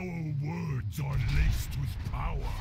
Our words are laced with power.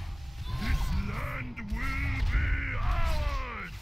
This land will be ours!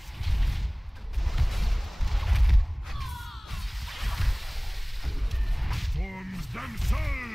Storms themselves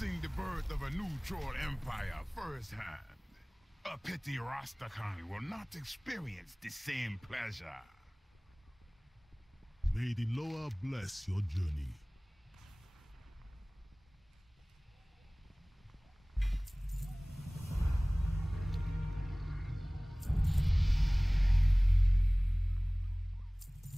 witnessing the birth of a new troll empire firsthand. A petty Rastakhan will not experience the same pleasure. May the Loa bless your journey.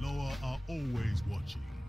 The are always watching.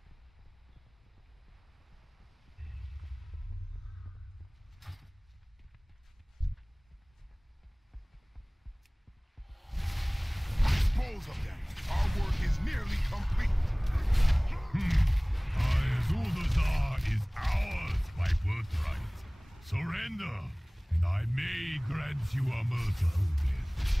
May grant you a merciful death.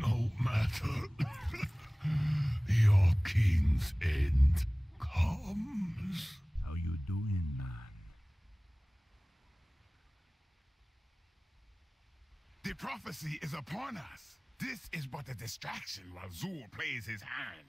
No matter. Your king's end comes. How you doing, man? The prophecy is upon us. This is but a distraction while Zul plays his hand.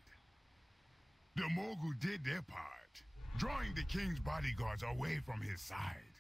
The Mogul did their part, drawing the king's bodyguards away from his side.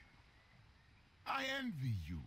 I envy you,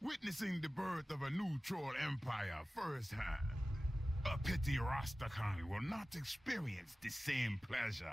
witnessing the birth of a new troll empire firsthand. A petty Rastakhan will not experience the same pleasure.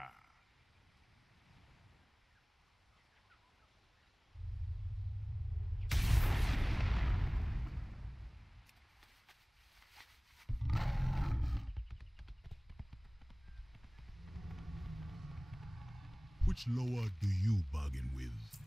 Which loa do you bargain with?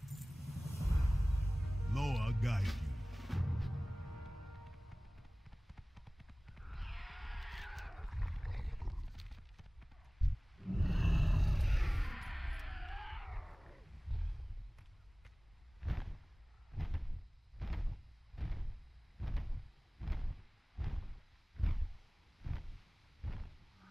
Loa guide you.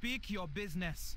Speak your business.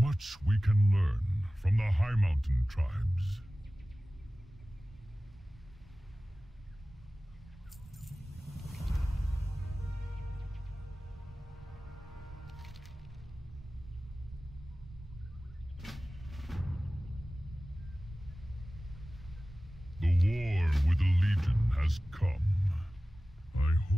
Much we can learn from the Highmountain tribes.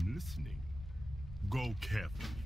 I am listening. Go carefully.